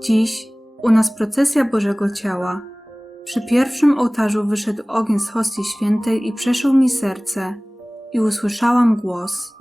Dziś u nas procesja Bożego Ciała. Przy pierwszym ołtarzu wyszedł ogień z hostii świętej i przeszył mi serce i usłyszałam głos.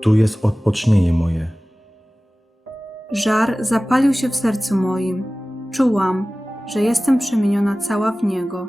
Tu jest odpocznienie moje. Żar zapalił się w sercu moim. Czułam, że jestem przemieniona cała w Niego.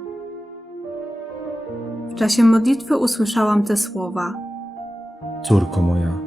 W czasie modlitwy usłyszałam te słowa. Córko moja,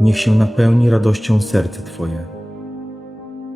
niech się napełni radością serce Twoje.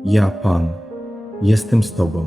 Ja, Pan, jestem z Tobą.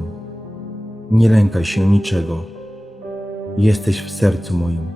Nie lękaj się niczego. Jesteś w sercu moim.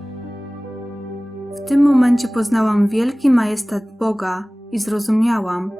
W tym momencie poznałam wielki majestat Boga i zrozumiałam,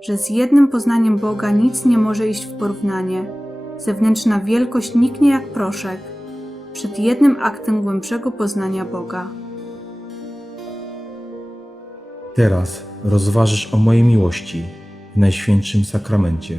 że z jednym poznaniem Boga nic nie może iść w porównanie. Zewnętrzna wielkość niknie jak proszek przed jednym aktem głębszego poznania Boga. Teraz rozważysz o mojej miłości w Najświętszym Sakramencie.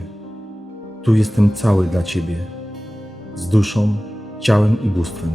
Tu jestem cały dla Ciebie, z duszą, ciałem i bóstwem,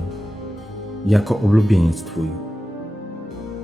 jako oblubieniec Twój.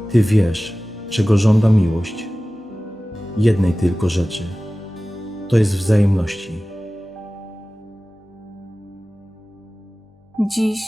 Ty wiesz, czego żąda miłość. Jednej tylko rzeczy. To jest wzajemności. Dziś,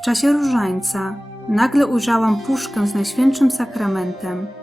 w czasie różańca, nagle ujrzałam puszkę z Najświętszym Sakramentem.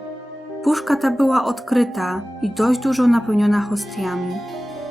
Puszka ta była odkryta i dość dużo napełniona hostiami.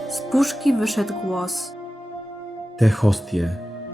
Z puszki wyszedł głos. Te hostie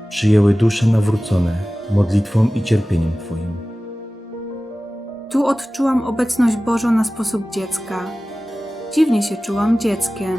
przyjęły dusze nawrócone modlitwą i cierpieniem Twoim. Tu odczułam obecność Bożą na sposób dziecka. Dziwnie się czułam dzieckiem.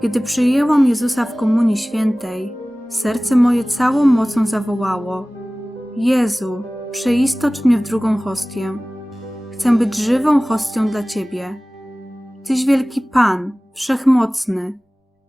Kiedy przyjęłam Jezusa w Komunii Świętej, serce moje całą mocą zawołało: Jezu, przeistocz mnie w drugą hostię. Chcę być żywą hostią dla Ciebie. Tyś wielki Pan, wszechmocny,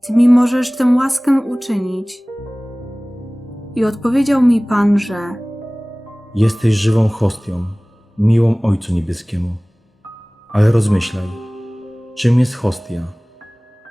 Ty mi możesz tę łaskę uczynić. I odpowiedział mi Pan, że Jesteś żywą hostią, miłą Ojcu Niebieskiemu. Ale rozmyślaj, czym jest hostia?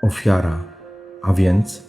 Ofiara, a więc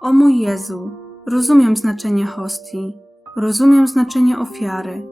O mój Jezu, rozumiem znaczenie hostii, rozumiem znaczenie ofiary.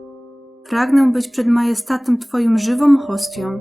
Pragnę być przed majestatem Twoim żywą hostią,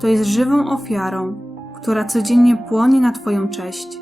to jest żywą ofiarą, która codziennie płonie na Twoją cześć.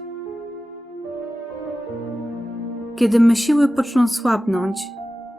Kiedy me siły poczną słabnąć,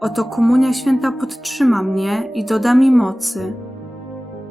oto Komunia Święta podtrzyma mnie i doda mi mocy.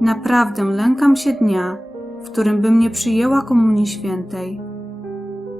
Naprawdę lękam się dnia, w którym bym nie przyjęła Komunii Świętej.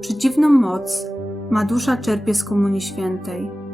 Przedziwną moc ma dusza czerpie z Komunii Świętej.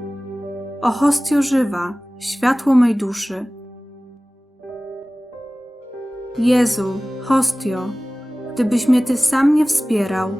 O hostio żywa, światło mej duszy. Jezu, hostio, gdybyś mnie Ty sam nie wspierał,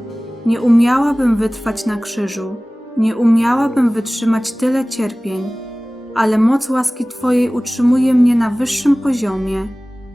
nie umiałabym wytrwać na krzyżu, nie umiałabym wytrzymać tyle cierpień, ale moc łaski Twojej utrzymuje mnie na wyższym poziomie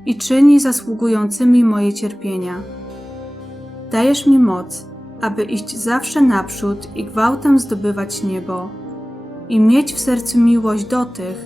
i czyni zasługującymi moje cierpienia. Dajesz mi moc, aby iść zawsze naprzód i gwałtem zdobywać niebo, i mieć w sercu miłość do tych,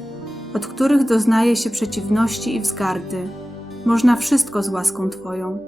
od których doznaje się przeciwności i wzgardy. Można wszystko z łaską Twoją.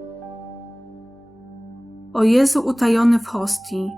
O Jezu utajony w hostii,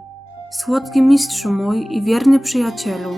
słodki mistrzu mój i wierny przyjacielu,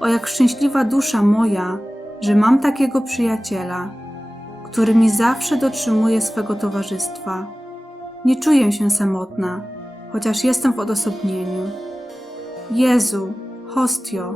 o jak szczęśliwa dusza moja, że mam takiego przyjaciela, który mi zawsze dotrzymuje swego towarzystwa. Nie czuję się samotna, chociaż jestem w odosobnieniu. Jezu, hostio,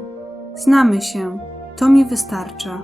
znamy się, to mi wystarcza.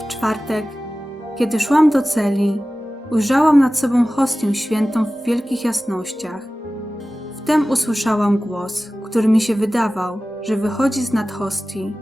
W czwartek, kiedy szłam do celi, ujrzałam nad sobą hostię świętą w wielkich jasnościach. Wtem usłyszałam głos, który mi się wydawał, że wychodzi z nad hostii.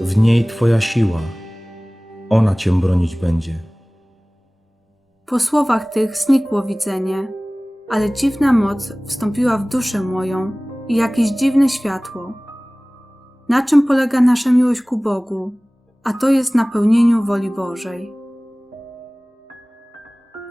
w niej Twoja siła. Ona Cię bronić będzie. Po słowach tych znikło widzenie, ale dziwna moc wstąpiła w duszę moją i jakieś dziwne światło. Na czym polega nasza miłość ku Bogu, a to jest napełnieniu woli Bożej.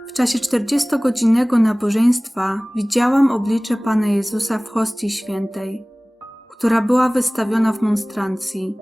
W czasie 40-godzinnego nabożeństwa widziałam oblicze Pana Jezusa w hostii świętej, która była wystawiona w monstrancji.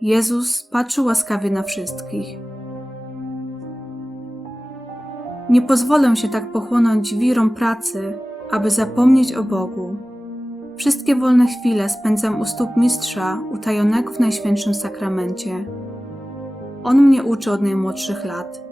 Jezus patrzył łaskawie na wszystkich. Nie pozwolę się tak pochłonąć wirą pracy, aby zapomnieć o Bogu. Wszystkie wolne chwile spędzam u stóp mistrza utajonego w Najświętszym Sakramencie. On mnie uczy od najmłodszych lat.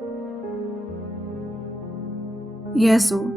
Jezu,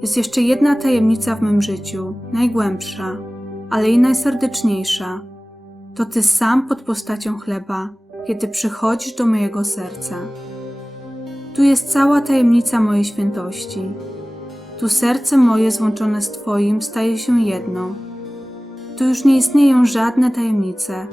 jest jeszcze jedna tajemnica w mym życiu, najgłębsza, ale i najserdeczniejsza. To Ty sam pod postacią chleba, kiedy przychodzisz do mojego serca. Tu jest cała tajemnica mojej świętości. Tu serce moje złączone z Twoim staje się jedno. Tu już nie istnieją żadne tajemnice,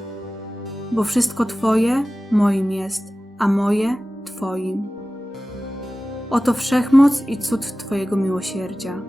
bo wszystko Twoje moim jest, a moje Twoim. Oto wszechmoc i cud Twojego miłosierdzia.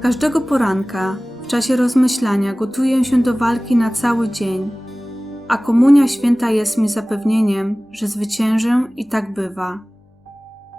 Każdego poranka w czasie rozmyślania gotuję się do walki na cały dzień, a komunia święta jest mi zapewnieniem, że zwyciężę i tak bywa.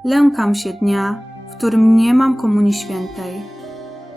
Lękam się dnia, w którym nie mam komunii świętej.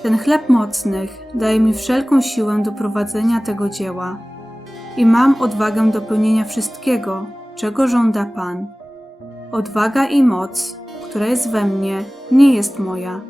Ten chleb mocnych daje mi wszelką siłę do prowadzenia tego dzieła i mam odwagę do pełnienia wszystkiego, czego żąda Pan. Odwaga i moc, która jest we mnie, nie jest moja,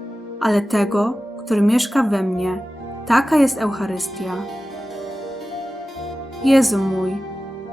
ale tego, który mieszka we mnie. Taka jest Eucharystia. Jezu mój,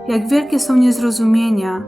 jak wielkie są niezrozumienia.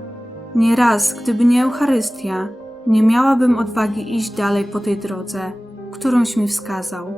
Nieraz, gdyby nie Eucharystia, nie miałabym odwagi iść dalej po tej drodze, którąś mi wskazał.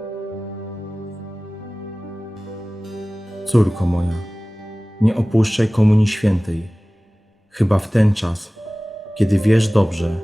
Córko moja, nie opuszczaj komunii świętej, chyba w ten czas, kiedy wiesz dobrze,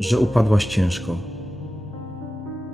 że upadłaś ciężko.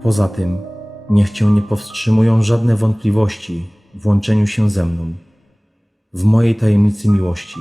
Poza tym, niech cię nie powstrzymują żadne wątpliwości w łączeniu się ze mną, w mojej tajemnicy miłości.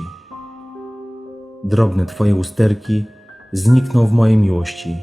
Drobne Twoje usterki znikną w mojej miłości,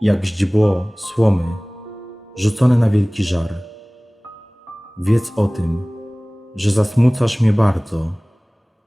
jak źdźbło słomy rzucone na wielki żar. Wiedz o tym, że zasmucasz mnie bardzo,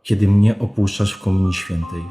kiedy mnie opuszczasz w Komunii Świętej.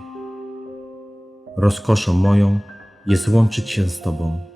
Rozkoszą moją jest łączyć się z Tobą.